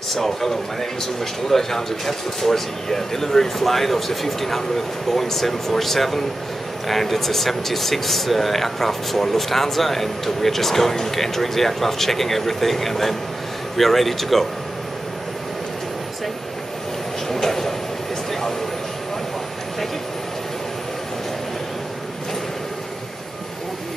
So, hello, my name is Uwe Strohdeich. I'm the captain for the uh, delivery flight of the 1500 Boeing 747 and it's a 76 uh, aircraft for Lufthansa and we're just going, entering the aircraft, checking everything and then we are ready to go. Thank you.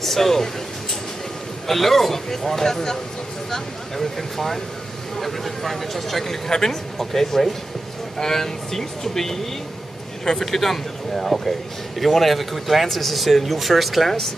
So, Hello. Everything fine? Everything fine? We're just checking the cabin Okay, great. and seems to be perfectly done. Yeah, okay. If you want to have a quick glance, this is a new first class.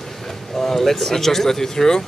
Uh, let's see. I'll just here. let you through.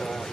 Uh,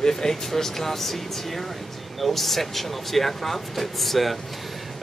we have eight first class seats here in the nose section of the aircraft. It's uh,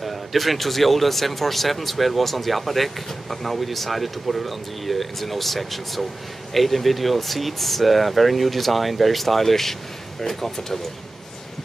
uh, different to the older 747s where it was on the upper deck, but now we decided to put it on the uh, in the nose section. So eight individual seats, uh, very new design, very stylish, very comfortable.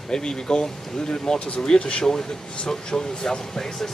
Maybe we go a little bit more to the rear to show you the, so, show you the other places.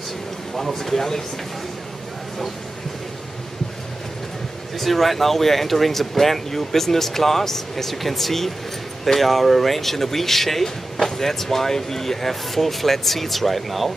See one of the galleys. You see right now we are entering the brand new business class. As you can see, they are arranged in a V shape. That's why we have full flat seats right now.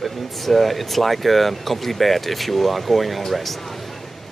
That means uh, it's like a complete bed if you are going on rest.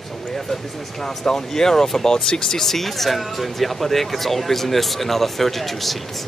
So we have a business class down here of about 60 seats and in the upper deck it's all business, another 32 seats.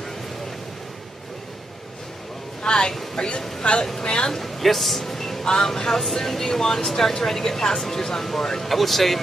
Hi, are you the pilot in command? Yes, Um, how soon do you want to start trying to get passengers on board? I would say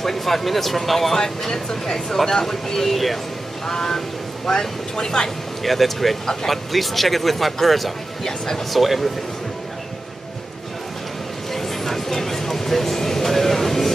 25 minutes from now on. Five minutes, okay, so But- that would be, Yeah, um, one, twenty-five? yeah, that's great. Okay. But please check it with my purser. Yes, I will. So everything.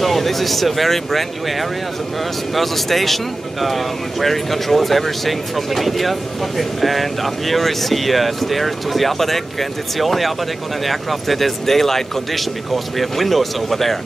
So this is a very brand new area, the Purser station, um, where he controls everything from the media. And up here is the uh, stairs to the upper deck, and it's the only upper deck on an aircraft that has daylight condition because we have windows over there.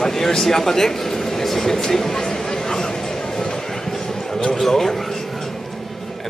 Right here is the upper deck, as you can see. Hello, hello.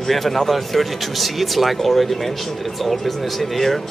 And we have another 32 seats, like already mentioned. It's all business in here.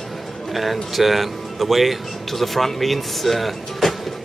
And uh, the way to the front means uh,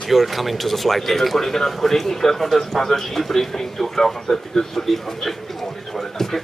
you're coming to the flight Liebe deck. Kolleginnen und Kollegen, ich lasse mal das Passagierbriefing durchlaufen, seid bitte so lieb und checkt die Monitore. Danke.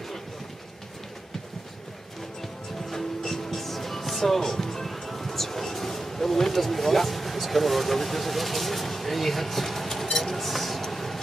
So,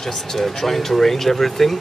just uh, trying to arrange everything.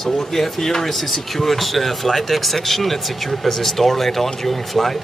So what we have here is a secured uh, flight deck section. It's secured by this door later on during flight.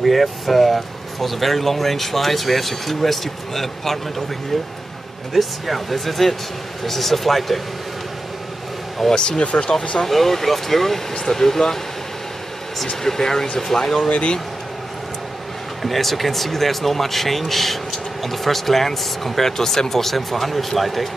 We have, uh, for the very long range flights, we have the crew rest uh, department over here. And this, yeah, this is it. This is the flight deck. Our senior first officer, Hello, good afternoon. Mr. Döbler, he's preparing the flight already. And as you can see, there's no much change on the first glance compared to a 747-400 flight deck.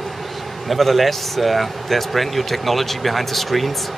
Nevertheless, uh, there's brand new technology behind the screens.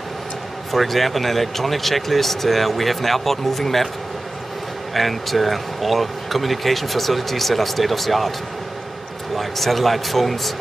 For example, an electronic checklist, uh, we have an airport moving map, and uh, all communication facilities that are state of the art, like satellite phones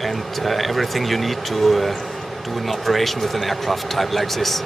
and uh, everything you need to uh, do an operation with an aircraft type like this.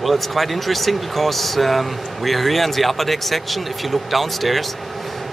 Well, it's quite interesting because um, we are here in the upper deck section. If you look downstairs,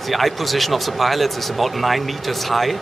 the eye position of the pilots is about nine meters high.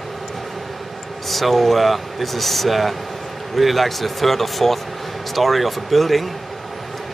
So uh, this is uh, really like the third or fourth story of a building,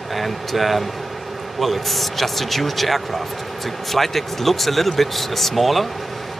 and um, well, it's just a huge aircraft. The flight deck looks a little bit uh, smaller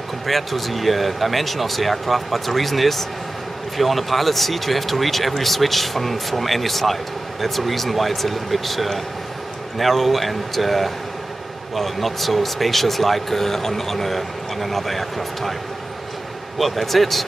compared to the uh, dimension of the aircraft, but the reason is, if you're on a pilot seat, you have to reach every switch from from any side. That's the reason why it's a little bit uh, narrow and uh, well, not so spacious like on on, a, on another aircraft type. Well, that's it.